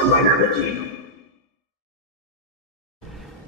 Dosm Rider with you.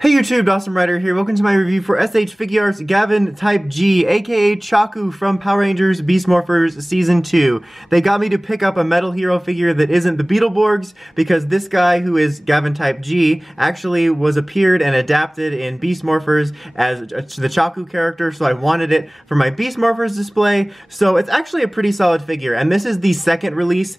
Hey YouTube, Dosm Rider here. Welcome to my review for SH Figuarts Gavan Type G, aka Chaku from Power Rangers Beast Morphers Season 2. They got me to pick up a Metal Hero figure that isn't the Beetleborgs because this guy who is Gavan Type G actually was appeared and adapted in Beast Morphers as the Chaku character, so I wanted it for my Beast Morphers display. So it's actually a pretty solid figure, and this is the second release.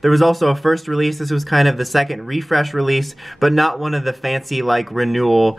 There was also a first release. This was kind of the second refresh release, but not one of the fancy like renewal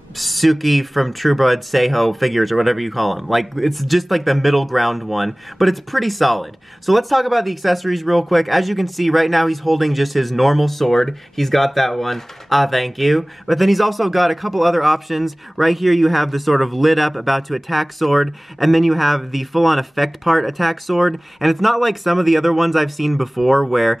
Suki from True Blood Seho figures or whatever you call them. Like it's just like the middle ground one, but it's pretty solid. So let's talk about the accessories real quick. As you can see right now he's holding just his normal sword. He's got that one. Ah, thank you. But then he's also got a couple other options. Right here you have the sort of lit up about to attack sword and then you have the full on effect part attack sword. And it's not like some of the other ones I've seen before where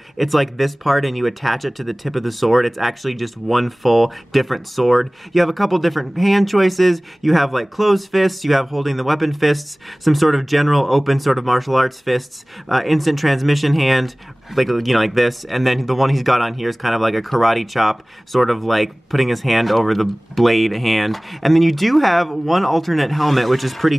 it's like this part and you attach it to the tip of the sword. It's actually just one full different sword. You have a couple different different hand choices. You have like closed fists, you have holding the weapon fists, some sort of general open sort of martial arts fists, uh, instant transmission hand, like you know like this, and then the one he's got on here is kind of like a karate chop, sort of like putting his hand over the blade hand. And then you do have one alternate helmet, which is pretty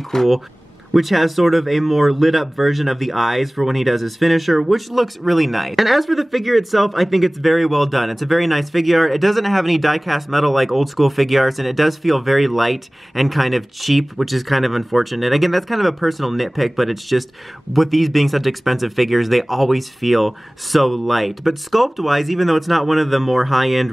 cool which has sort of a more lit up version of the eyes for when he does his finisher, which looks really nice. And as for the figure itself, I think it's very well done. It's a very nice figure art. It doesn't have any die-cast metal like old school figure arts, and it does feel very light and kind of cheap, which is kind of unfortunate. Again, that's kind of a personal nitpick, but it's just, with these being such expensive figures, they always feel so light. But sculpt-wise, even though it's not one of the more high-end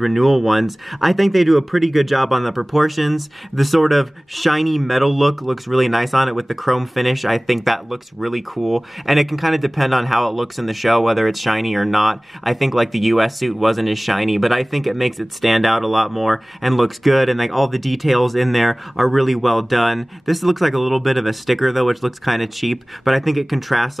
renewal ones, I think they do a pretty good job on the proportions. The sort of shiny metal look looks really nice on it with the chrome finish. I think that looks really cool. And it can kind of depend on how it looks in the show, whether it's shiny or not. I think like the US suit wasn't as shiny, but I think it makes it stand out a lot more and looks good. And like all the details in there are really well done. This looks like a little bit of a sticker though, which looks kind of cheap, but I think it contrasts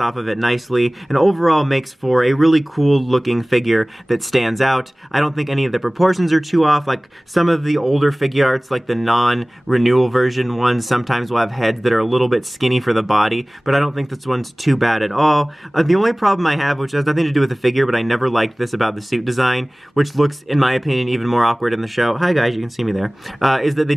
off of it nicely and overall makes for a really cool looking figure that stands out. I don't think any of the proportions are too off. Like some of the older figure arts, like the non-renewal version ones, sometimes will have heads that are a little bit skinny for the body, but I don't think this one's too bad at all. Uh, the only problem I have, which has nothing to do with the figure, but I never liked this about the suit design, which looks, in my opinion, even more awkward in the show. Hi guys, you can see me there. Uh, is that it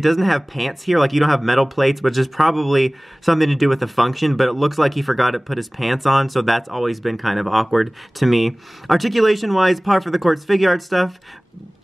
doesn't have pants here, like you don't have metal plates, which is probably something to do with the function, but it looks like he forgot to put his pants on, so that's always been kind of awkward to me. Articulation-wise, par for the court's figure art stuff,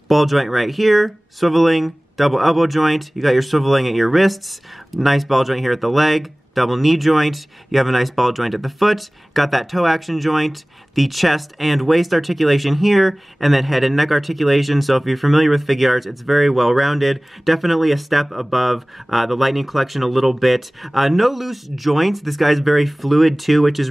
ball joint right here, swiveling, double elbow joint, you got your swiveling at your wrists, nice ball joint here at the leg, double knee joint, you have a nice ball joint at the foot, got that toe action joint, the chest and waist articulation here, and then head and neck articulation. So if you're familiar with figure arts, it's very well rounded. Definitely a step above uh, the Lightning Collection a little bit. Uh, no loose joints. This guy's very fluid too, which is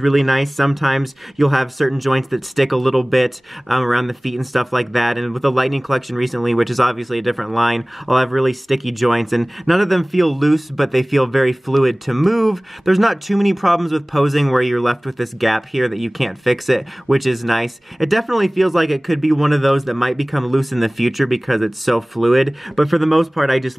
really nice. Sometimes you'll have certain joints that stick a little bit um, around the feet and stuff like that. And with the Lightning Collection recently, which is obviously a different line, I'll have really sticky joints, and none of them feel loose, but they feel very fluid to move. There's not too many problems with posing where you're left with this gap here that you can't fix it which is nice. It definitely feels like it could be one of those that might become loose in the future because it's so fluid, but for the most part, I just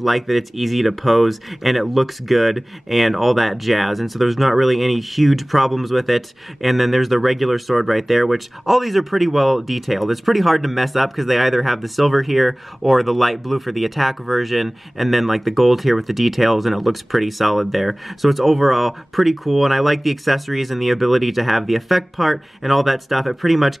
like that it's easy to pose and it looks good and all that jazz, and so there's not really any huge problems with it. And then there's the regular sword right there, which all these are pretty well detailed. It's pretty hard to mess up because they either have the silver here or the light blue for the attack version, and then like the gold here with the details, and it looks pretty solid there. So it's overall pretty cool, and I like the accessories and the ability to have the effect part and all that stuff. It pretty much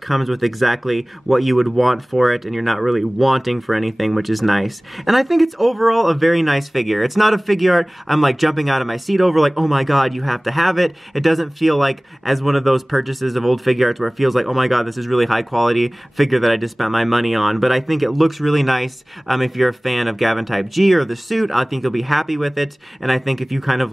comes with exactly what you would want for it, and you're not really wanting for anything, which is nice. And I think it's overall a very nice figure. It's not a figure art I'm like jumping out of my seat over, like, oh my god, you have to have it. It doesn't feel like as one of those purchases of old figure arts where it feels like, oh my god, this is really high quality figure that I just spent my money on. But I think it looks really nice. Um, if you're a fan of Gavan Type G or the suit, I think you'll be happy with it. And I think if you kind of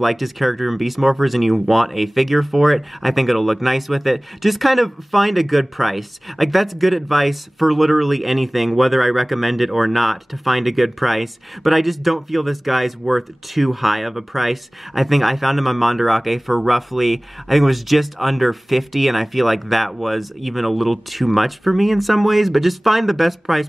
liked his character Beast Morphers and you want a figure for it, I think it'll look nice with it. Just kind of find a good price. Like that's good advice for literally anything, whether I recommend it or not, to find a good price. But I just don't feel this guy's worth too high of a price. I think I found him on Mandarake for roughly, I think it was just under 50, and I feel like that was even a little too much for me in some ways. But just find the best price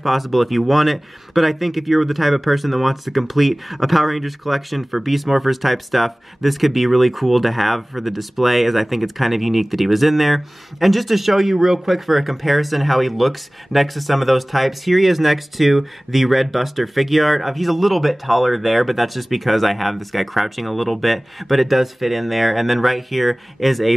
possible if you want it. But I think if you're the type of person that wants to complete a Power Rangers collection for Beast Morphers type stuff, this could be really really cool to have for the display as I think it's kind of unique that he was in there. And just to show you real quick for a comparison how he looks next to some of those types, here he is next to the Red Buster Figuart. Uh, he's a little bit taller there, but that's just because I have this guy crouching a little bit, but it does fit in there. And then right here is a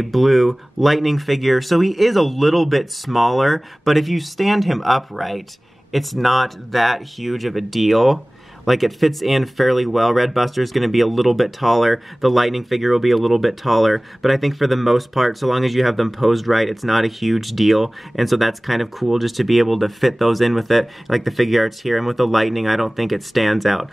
blue Lightning figure. So he is a little bit smaller, but if you stand him upright, it's not that huge of a deal. Like it fits in fairly well. Red Buster is going to be a little bit taller. The Lightning figure will be a little bit taller. But I think for the most part, so long as you have them posed right, it's not a huge deal. And so that's kind of cool just to be able to fit those in with it, like the figure arts here. And with the Lightning, I don't think it stands out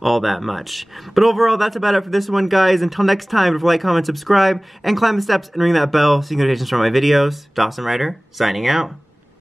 all that much. But overall, that's about it for this one, guys. Until next time, like, comment, subscribe, and climb the steps and ring that bell so you get notifications from my videos. Dosm Rider, signing out.